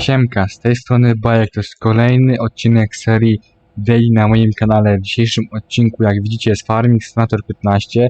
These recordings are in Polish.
Siemka, z tej strony Bajek, to jest kolejny odcinek serii Daily na moim kanale. W dzisiejszym odcinku, jak widzicie, jest Farming Simulator 15.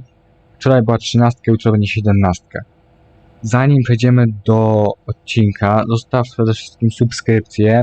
Wczoraj była 13, jutro będzie 17. Zanim przejdziemy do odcinka, zostaw przede wszystkim subskrypcję.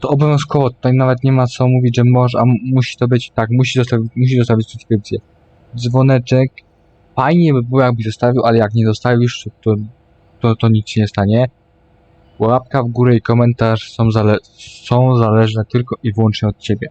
To obowiązkowo, tutaj nawet nie ma co mówić, że może, a musi to być, tak, musi zostawić, musi zostawić subskrypcję. Dzwoneczek, fajnie by było jakbyś zostawił, ale jak nie zostawisz, to, to, to nic się nie stanie. Łapka w górę i komentarz są, zale są zależne tylko i wyłącznie od Ciebie.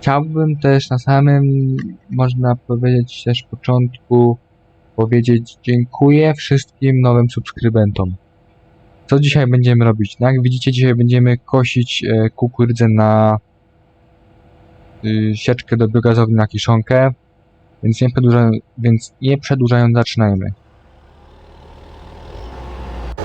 Chciałbym też na samym, można powiedzieć też początku, powiedzieć dziękuję wszystkim nowym subskrybentom. Co dzisiaj będziemy robić? No jak widzicie, dzisiaj będziemy kosić e, kukurydzę na y, sieczkę do biogazowni na kiszonkę, więc nie, przedłużając, więc nie przedłużając zaczynajmy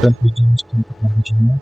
prędkość 9 km na godzinę.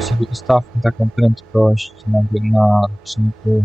Sobie ustawmy taką prędkość na, na roczniku.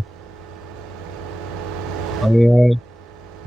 Ojej,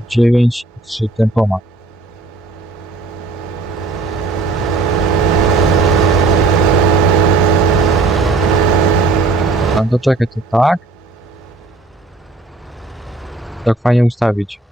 9,3 tempomat. A doczekaj, to tak? Tak fajnie ustawić.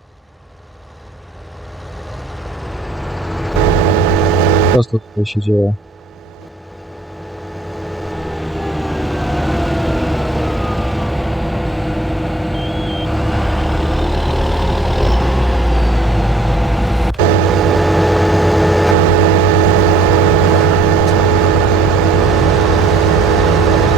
To tutaj się dzieje?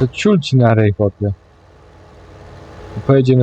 To ci na rej, chłopie.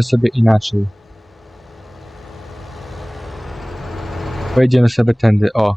Sobie inaczej. Pojedziemy sobie tędy, o.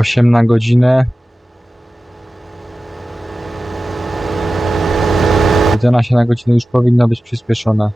Osiem na godzinę. 11 na godzinę już powinno być przyspieszone.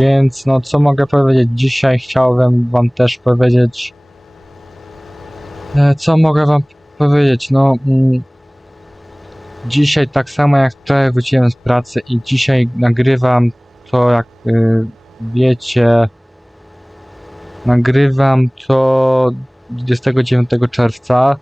Więc no co mogę powiedzieć? Dzisiaj chciałbym wam też powiedzieć e, co mogę wam powiedzieć? No mm, dzisiaj tak samo jak wczoraj wróciłem z pracy i dzisiaj nagrywam to jak y, wiecie nagrywam to 29 czerwca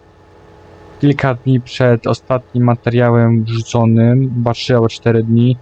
kilka dni przed ostatnim materiałem wrzuconym, chyba 3 albo 4 dni.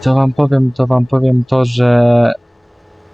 Co wam powiem, to wam powiem to, że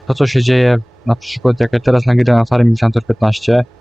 to co się dzieje, na przykład jak ja teraz nagrywam Farming Simulator 15, to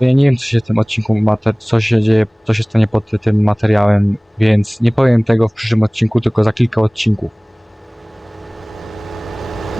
ja nie wiem co się w tym odcinku, co się dzieje, co się stanie pod tym materiałem, więc nie powiem tego w przyszłym odcinku, tylko za kilka odcinków.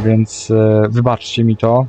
Więc e, wybaczcie mi to.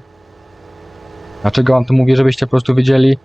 Dlaczego wam to mówię, żebyście po prostu wiedzieli,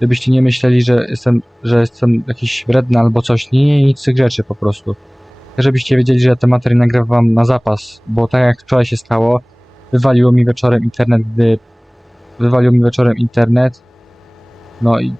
żebyście nie myśleli, że jestem, że jestem jakiś wredny albo coś. Nie, nie, nic z tych rzeczy po prostu. Żebyście wiedzieli, że ja te materiały nagrywam na zapas, bo tak jak wczoraj się stało, wywaliło mi wieczorem internet, gdy wywalił mi wieczorem internet, no i,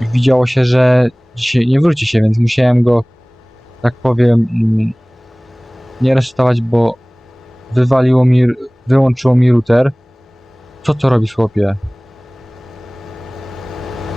widziało się, że dzisiaj nie wróci się, więc musiałem go, tak powiem, mm, nie resetować, bo wywaliło mi, wyłączyło mi router. Co to robi chłopie?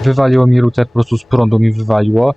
Wywaliło mi router, po prostu z prądu mi wywaliło.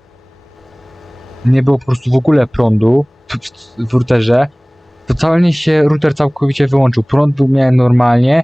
Nie było po prostu w ogóle prądu w routerze. Totalnie się router całkowicie wyłączył. Prąd miałem normalnie,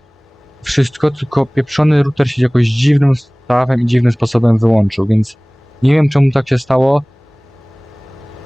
wszystko, tylko pieprzony router się jakoś dziwnym stawem i dziwnym sposobem wyłączył, więc nie wiem czemu tak się stało.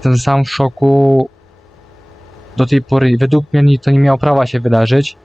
Ten sam w szoku do tej pory, według mnie to nie miało prawa się wydarzyć,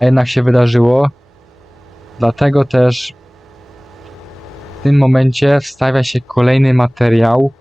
a jednak się wydarzyło. Dlatego też w tym momencie wstawia się kolejny materiał.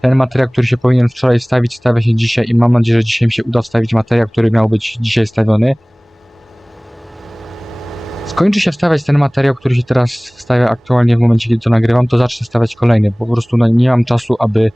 Ten materiał, który się powinien wczoraj wstawić, stawia się dzisiaj i mam nadzieję, że dzisiaj mi się uda wstawić materiał, który miał być dzisiaj stawiony. Skończy się wstawiać ten materiał, który się teraz wstawia aktualnie w momencie, kiedy to nagrywam, to zacznę stawiać kolejny. Po prostu no, nie mam czasu, aby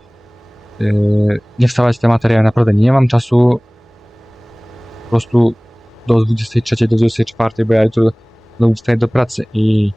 yy, nie wstawiać te materiały. Naprawdę nie mam czasu po prostu do 23, do 24, bo ja jutro do wstaję do pracy i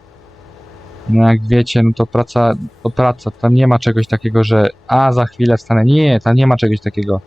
no jak wiecie, no to praca, to praca, tam nie ma czegoś takiego, że a za chwilę wstanę. Nie, tam nie ma czegoś takiego.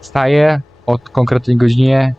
Wstaję od konkretnej godzinie,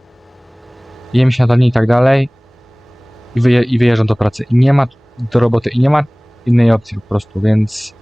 jem śniadanie i tak dalej i, wyje, i wyjeżdżam do pracy. I nie ma do roboty, i nie ma innej opcji po prostu, więc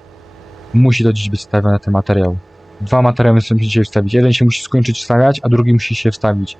musi do dziś być wstawiony ten materiał. Dwa materiały muszą się dzisiaj wstawić. Jeden się musi skończyć wstawiać, a drugi musi się wstawić.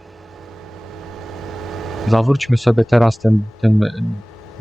Zawróćmy sobie teraz ten, ten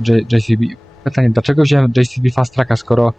J- JCB. Pytanie, dlaczego wziąłem JCB Fast Tracka, skoro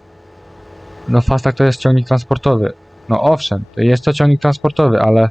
no Fast Track to jest ciągnik transportowy. No owszem, to jest to ciągnik transportowy, ale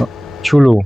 no, ciulu.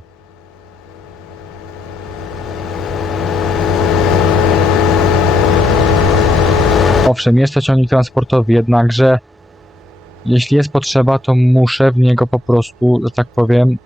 Owszem, jest to ciągnik transportowy, jednakże jeśli jest potrzeba, to muszę w niego po prostu, że tak powiem,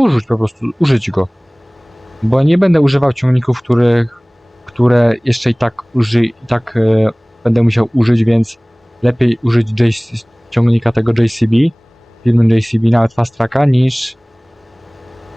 zużyć po prostu, użyć go. Bo nie będę używał ciągników, których, które jeszcze i tak uży, i tak e, będę musiał użyć, więc lepiej użyć JC, ciągnika tego JCB, firmy JCB, nawet Fast Tracka, niż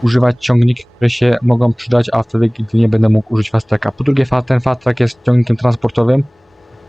używać ciągniki, które się mogą przydać, a wtedy, gdy nie będę mógł użyć Fast Tracka. Po drugie, ten Fast Track jest ciągnikiem transportowym,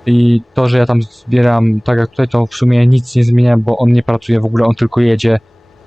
i to, że ja tam zbieram, tak jak tutaj, to w sumie nic nie zmienia, bo on nie pracuje w ogóle, on tylko jedzie,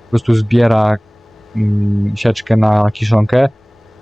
po prostu zbiera mm, sieczkę na kiszonkę,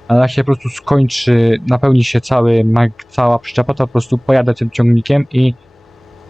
ale jak się po prostu skończy, napełni się cały, cała przyczepa, to po prostu pojadę tym ciągnikiem i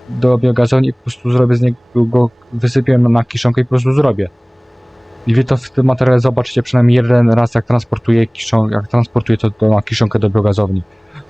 do biogazowni i po prostu zrobię z niego, go wysypię na kiszonkę i po prostu zrobię. I wy to w tym materiale zobaczycie przynajmniej jeden raz, jak transportuję kiszonkę, jak transportuję to, to na kiszonkę do biogazowni.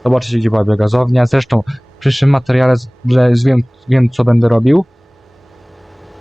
Zobaczycie, gdzie była biogazownia. Zresztą w przyszłym materiale że wiem, wiem, co będę robił.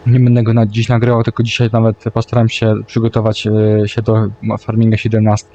Nie będę go na dziś nagrywał, tylko dzisiaj nawet postaram się przygotować e, się do farminga 17.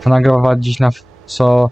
Co nagrywać dziś na co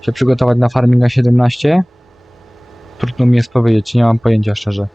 się przygotować na farminga 17? Trudno mi jest powiedzieć, nie mam pojęcia szczerze.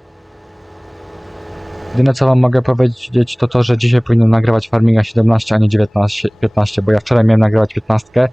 Jedyne co wam mogę powiedzieć to to, że dzisiaj powinienem nagrywać farminga 17, a nie 19, 15, bo ja wczoraj miałem nagrywać 15,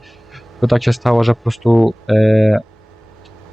to tak się stało, że po prostu e,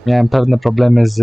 miałem pewne problemy z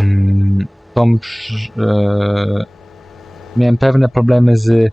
mm, tą e, miałem pewne problemy z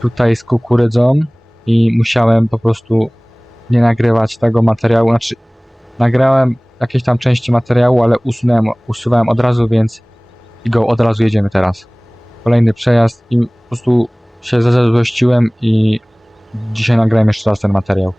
tutaj z kukurydzą i musiałem po prostu nie nagrywać tego materiału, znaczy nagrałem jakieś tam części materiału, ale usunąłem, usuwałem od razu, więc i go od razu jedziemy teraz. Kolejny przejazd i po prostu się zazłościłem i dzisiaj nagrałem jeszcze raz ten materiał.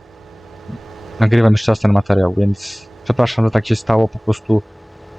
Nagrywam jeszcze raz ten materiał, więc przepraszam, że tak się stało. Po prostu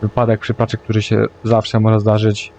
wypadek przy pracy, który się zawsze może zdarzyć.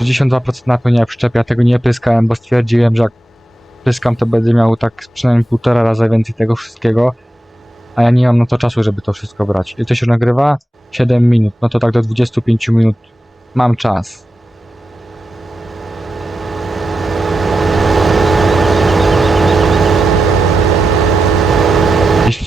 62% napełnienia przyczepy, ja tego nie pyskałem, bo stwierdziłem, że jak pyskam, to będę miał tak przynajmniej półtora raza więcej tego wszystkiego, a ja nie mam na to czasu, żeby to wszystko brać. Ile to się nagrywa? 7 minut, no to tak do 25 minut mam czas.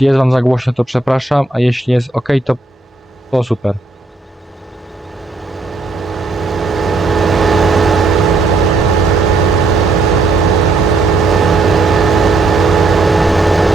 Jeśli jest wam za głośno, to przepraszam, a jeśli jest ok, to, to super.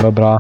Dobra.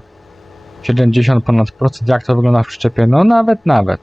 70 ponad procent. Jak to wygląda w przyczepie? No nawet, nawet.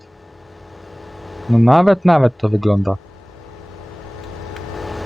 No nawet, nawet to wygląda.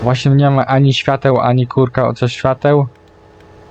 Właśnie nie ma ani świateł, ani kurka co świateł.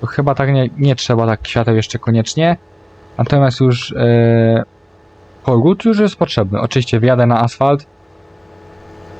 To chyba tak nie, nie trzeba tak świateł jeszcze koniecznie. Natomiast już e, kogut już jest potrzebny. Oczywiście wjadę na asfalt.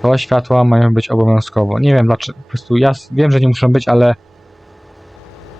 To światła mają być obowiązkowo. Nie wiem dlaczego. Po prostu ja wiem, że nie muszą być, ale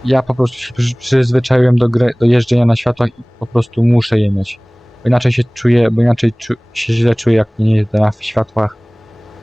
ja po prostu się przy- przyzwyczaiłem do, gry, do jeżdżenia na światłach i po prostu muszę je mieć. Bo inaczej się czuję, bo inaczej czu, się źle czuję, jak nie jeżdżę na światłach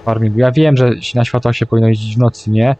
farmingu. Ja wiem, że na światłach się powinno jeździć w nocy, nie?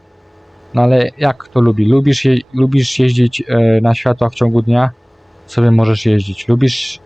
No ale jak kto lubi? Lubisz, je, lubisz jeździć e, na światłach w ciągu dnia? Sobie możesz jeździć. Lubisz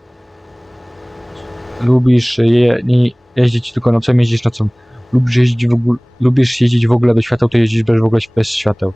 lubisz je, nie jeździć tylko nocą, jeździsz nocą. Lubisz jeździć w ogóle, lubisz jeździć w ogóle do świateł, to jeździsz bez, w ogóle bez świateł.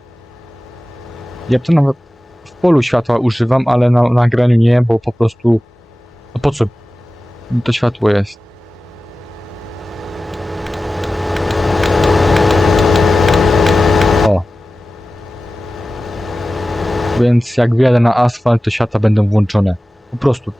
Ja to nawet w polu światła używam, ale na nagraniu nie, bo po prostu no po co to światło jest? O. Więc jak wjadę na asfalt, to światła będą włączone. Po prostu.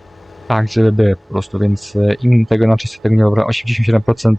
Tak, żeby były po prostu, więc e, im tego inaczej sobie tego nie wyobrażam. 87%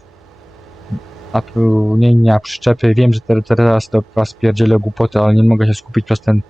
napełnienia przyczepy. Wiem, że te- teraz to was pierdzielę głupoty, ale nie mogę się skupić przez ten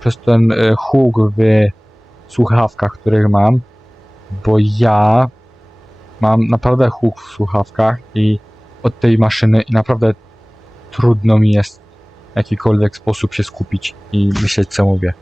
przez ten e, huk w słuchawkach, których mam, bo ja mam naprawdę huk w słuchawkach i od tej maszyny i naprawdę trudno mi jest jakikolwiek sposób się skupić i myśleć co mówię.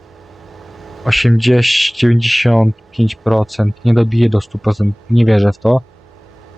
80, 95%, nie dobiję do 100%, nie wierzę w to.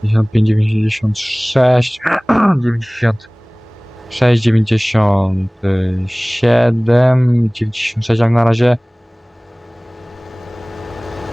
95, 96, 96, 97, 96 jak na razie.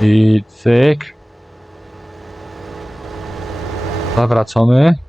I cyk. Zawracamy.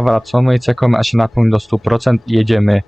Zawracamy i czekamy aż się napełni do 100% i jedziemy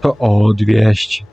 to odwieźć.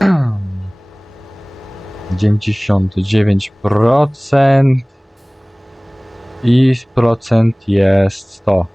99% i procent jest 100.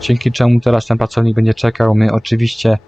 Dzięki czemu teraz ten pracownik będzie czekał. My oczywiście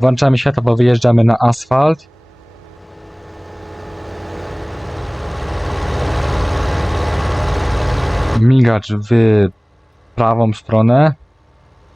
włączamy światło, bo wyjeżdżamy na asfalt. Migacz w prawą stronę.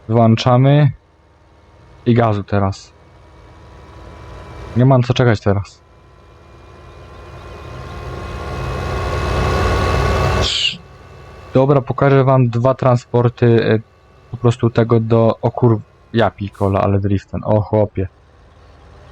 Włączamy. I gazu teraz. Nie mam co czekać teraz. Dobra, pokażę wam dwa transporty y, po prostu tego do... O kur... Ja pikola, ale driftem. O chłopie.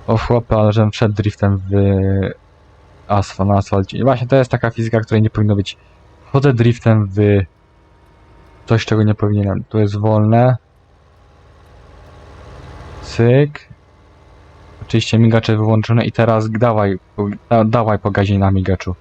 O chłopie, ale żebym wszedł driftem w asfalt, na asfalcie. I właśnie to jest taka fizyka, której nie powinno być. Wchodzę driftem w coś, czego nie powinienem. To jest wolne. Cyk. Oczywiście migacze wyłączone i teraz dawaj, da, dawaj po gazie na migaczu.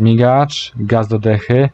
Migacz, gaz do dechy.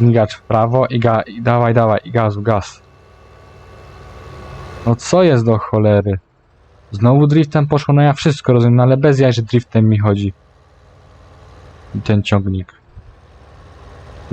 Migacz w prawo i, ga, i dawaj, dawaj, i gazu, gaz. No co jest do cholery? Znowu driftem poszło, no ja wszystko rozumiem, no ale bez jaj, że driftem mi chodzi. I ten ciągnik.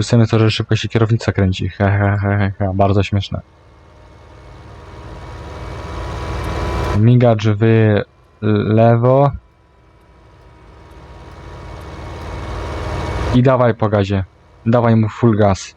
Sobie to, że szybko się kierownica kręci. He, he, he, he. Bardzo śmieszne. Migacz w lewo. I dawaj po gazie. Dawaj mu full gas.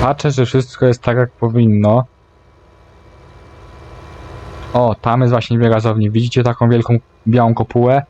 Patrzę, że wszystko jest tak jak powinno. O, tam jest właśnie dwie gazowni. Widzicie taką wielką białą kopułę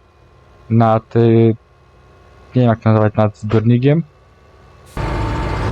nad, y, nie wiem jak to nazwać, nad zbiornikiem.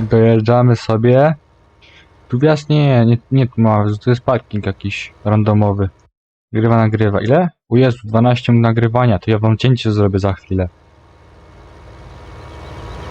Dojeżdżamy sobie. Tu wjazd nie, nie, nie tu ma, to jest parking jakiś randomowy. Grywa, nagrywa. Ile? O Jezu, 12 minut nagrywania, to ja wam cięcie zrobię za chwilę.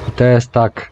I to jest tak.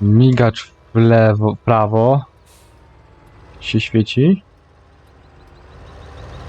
Migacz w lewo, prawo. Się świeci.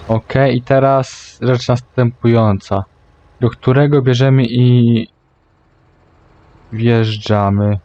Ok, i teraz rzecz następująca. Do którego bierzemy i wjeżdżamy.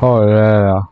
Cholera.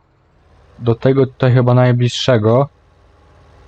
Do tego tutaj chyba najbliższego.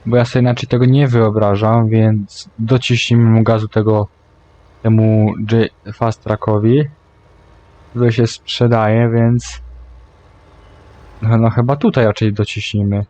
Bo ja sobie inaczej tego nie wyobrażam, więc dociśnijmy mu gazu tego temu J Fast Trackowi. To się sprzedaje, więc no, no chyba tutaj raczej dociśnijmy.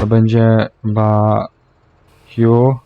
To będzie chyba Q.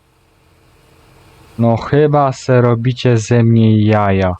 No chyba se robicie ze mnie jaja.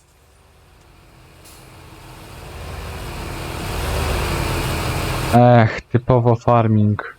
Ech, typowo farming.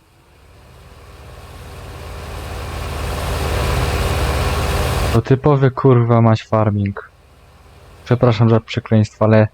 To typowy kurwa mać farming. Przepraszam za przekleństwo, ale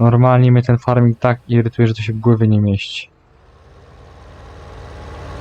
normalnie mnie ten farming tak irytuje, że to się w głowie nie mieści.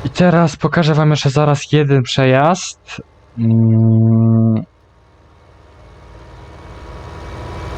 I teraz pokażę wam jeszcze zaraz jeden przejazd. Mm.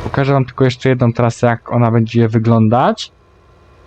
Pokażę wam tylko jeszcze jedną trasę, jak ona będzie wyglądać.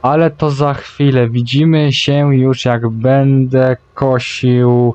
Ale to za chwilę. Widzimy się już, jak będę kosił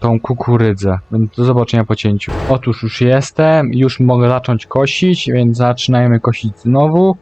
tą kukurydzę. Więc do zobaczenia po cięciu. Otóż już jestem, już mogę zacząć kosić, więc zaczynajmy kosić znowu.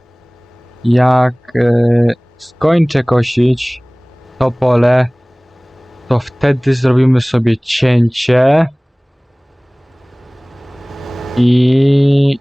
Jak e, skończę kosić to pole, to wtedy zrobimy sobie cięcie. I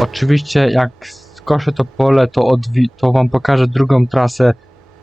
oczywiście jak skoszę to pole, to, to wam pokażę drugą trasę,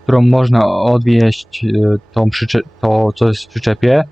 którą można odwieźć y, tą to, co jest w przyczepie.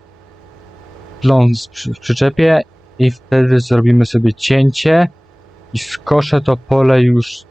przy, w przyczepie i wtedy zrobimy sobie cięcie i skoszę to pole już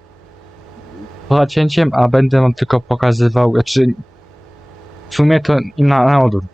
poza cięciem, a będę wam tylko pokazywał, znaczy w sumie to na, na odwrót.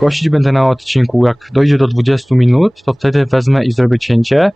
Kosić będę na odcinku, jak dojdzie do 20 minut, to wtedy wezmę i zrobię cięcie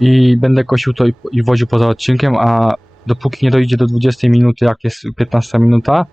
i będę kosił to i, i woził poza odcinkiem, a dopóki nie dojdzie do 20 minuty, jak jest 15 minuta,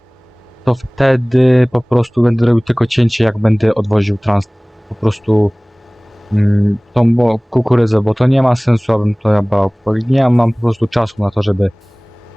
to wtedy po prostu będę robił tylko cięcie, jak będę odwoził trans po prostu mm, tą bo, kukurydzę, bo to nie ma sensu, abym to ja brał. Nie mam po prostu czasu na to, żeby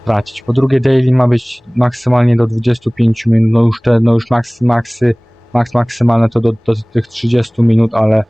tracić. Po drugie, daily ma być maksymalnie do 25 minut, no już te, no już maksy, maksy, maks maksymalne to do, do tych 30 minut, ale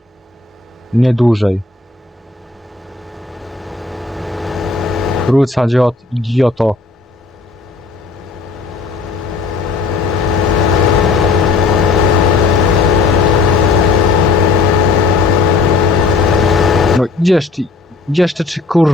nie dłużej. Króca, idiot, idioto. No idziesz ty, ty, czy kur...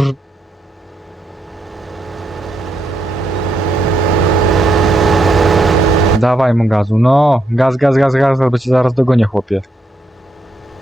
Dawaj mu gazu, no, gaz, gaz, gaz, gaz, bo cię zaraz dogonię, chłopie.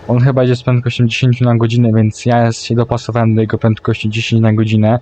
On chyba idzie z prędkością 10 na godzinę, więc ja się dopasowałem do jego prędkości 10 na godzinę.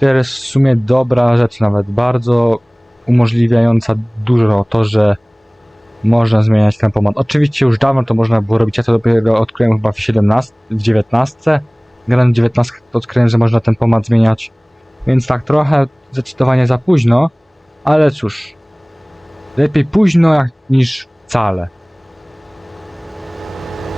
To jest w sumie dobra rzecz nawet, bardzo umożliwiająca dużo to, że można zmieniać tempomat. Oczywiście już dawno to można było robić, ja to dopiero odkryłem chyba w 17, w 19. Grałem w 19 to odkryłem, że można tempomat zmieniać. Więc tak, trochę zdecydowanie za późno, ale cóż. Lepiej późno jak niż wcale.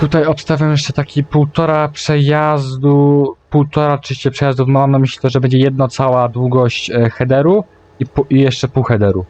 Tutaj obstawiam jeszcze taki półtora przejazdu, półtora oczywiście przejazdów, mam na myśli to, że będzie jedno cała długość e, headeru i, i jeszcze pół headeru.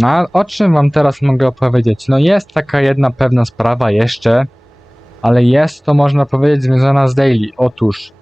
No, o czym wam teraz mogę opowiedzieć? No jest taka jedna pewna sprawa jeszcze, ale jest to można powiedzieć związana z daily. Otóż,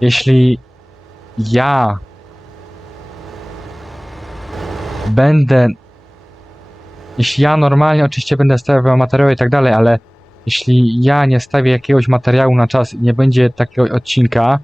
jeśli ja będę, jeśli ja normalnie oczywiście będę stawiał materiały i tak dalej, ale jeśli ja nie stawię jakiegoś materiału na czas i nie będzie takiego odcinka,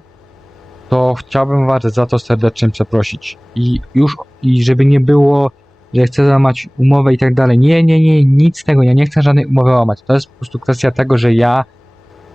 to chciałbym was za to serdecznie przeprosić. I już, i żeby nie było że chcę złamać umowę i tak dalej. Nie, nie, nie, nic z tego. Ja nie chcę żadnej umowy łamać. To jest po prostu kwestia tego, że ja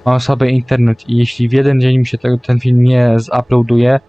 mam sobie internet i jeśli w jeden dzień mi się tego, ten film nie zuploaduje,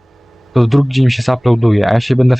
to w drugi dzień mi się zuploaduje, a ja się będę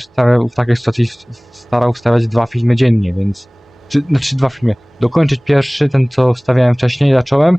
w takiej sytuacji starał wstawiać dwa filmy dziennie, więc czy, znaczy dwa filmy. Dokończyć pierwszy, ten co wstawiałem wcześniej, zacząłem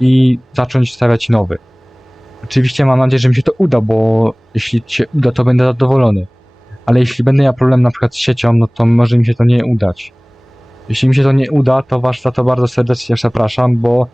i zacząć wstawiać nowy. Oczywiście mam nadzieję, że mi się to uda, bo jeśli się uda, to będę zadowolony ale jeśli będę miał problem na przykład z siecią, no to może mi się to nie udać. Jeśli mi się to nie uda, to was za to bardzo serdecznie przepraszam, bo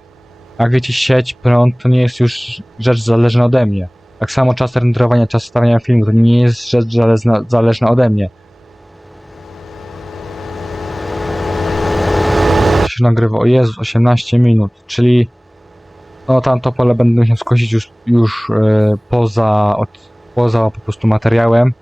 jak wiecie, sieć, prąd to nie jest już rzecz zależna ode mnie. Tak samo czas renderowania, czas stawiania filmu to nie jest rzecz zależna, zależna ode mnie. To się nagrywa, o Jezu, 18 minut, czyli no tamto pole będę musiał skosić już, już e, poza, od, poza po prostu materiałem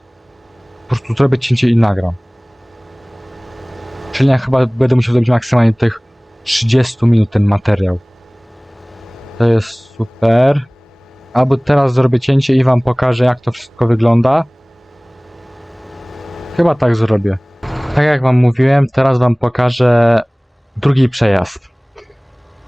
prostu zrobię cięcie i nagram. Czyli ja chyba będę musiał zrobić maksymalnie tych 30 minut ten materiał. To jest super. Albo teraz zrobię cięcie i wam pokażę jak to wszystko wygląda. Chyba tak zrobię. Tak jak wam mówiłem, teraz wam pokażę drugi przejazd.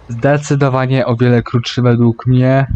Zdecydowanie o wiele krótszy według mnie.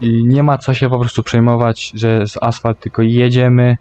I nie ma co się po prostu przejmować, że jest asfalt, tylko jedziemy.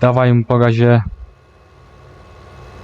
Dawaj mu po gazie.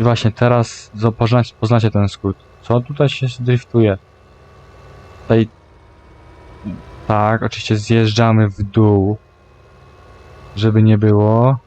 I właśnie teraz poznacie, poznacie ten skrót. Co tutaj się driftuje? Tutaj... Tak, oczywiście zjeżdżamy w dół. Żeby nie było.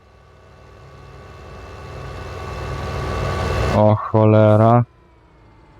O cholera.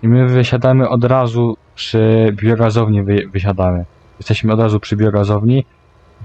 I my wysiadamy od razu przy biogazowni wy, wysiadamy. Jesteśmy od razu przy biogazowni.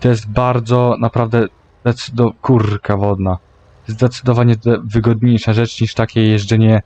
To jest bardzo, naprawdę Zdecydo... kurka wodna. Zdecydowanie de- wygodniejsza rzecz niż takie jeżdżenie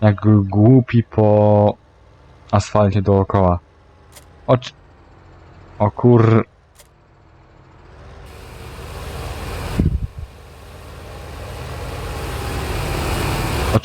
jak głupi po asfalcie dookoła. O, o kur...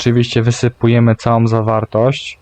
oczywiście wysypujemy całą zawartość.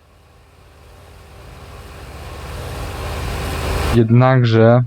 Jednakże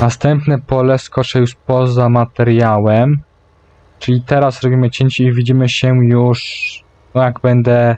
następne pole skoczę już poza materiałem. Czyli teraz robimy cięcie i widzimy się już, no jak będę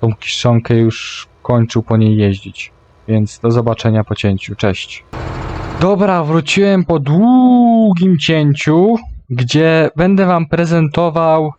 tą kiszonkę już kończył po niej jeździć. Więc do zobaczenia po cięciu. Cześć. Dobra, wróciłem po długim cięciu, gdzie będę wam prezentował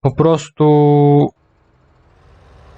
po prostu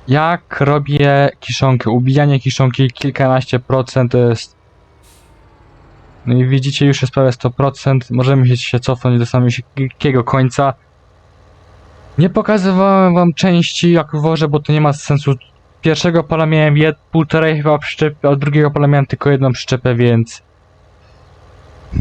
jak robię kiszonkę. Ubijanie kiszonki kilkanaście procent to jest no i widzicie, już jest prawie 100%. Możemy się cofnąć do samego końca. Nie pokazywałem wam części jak wożę, bo to nie ma sensu. Pierwszego pola miałem jed, półtorej chyba przyczepy, a drugiego pola miałem tylko jedną przyczepę, więc...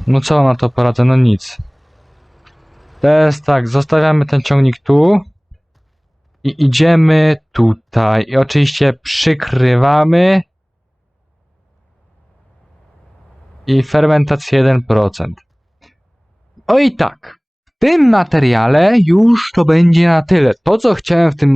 No co na to poradzę? No nic. Teraz tak, zostawiamy ten ciągnik tu. I idziemy tutaj. I oczywiście przykrywamy. I fermentacja 1%. O i tak, w tym materiale już to będzie na tyle. To, co chciałem w tym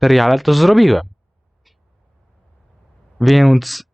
materiale, to zrobiłem. Więc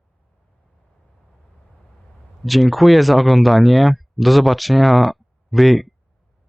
dziękuję za oglądanie. Do zobaczenia w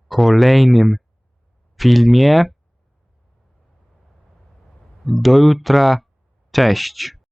kolejnym filmie. Do jutra. Cześć.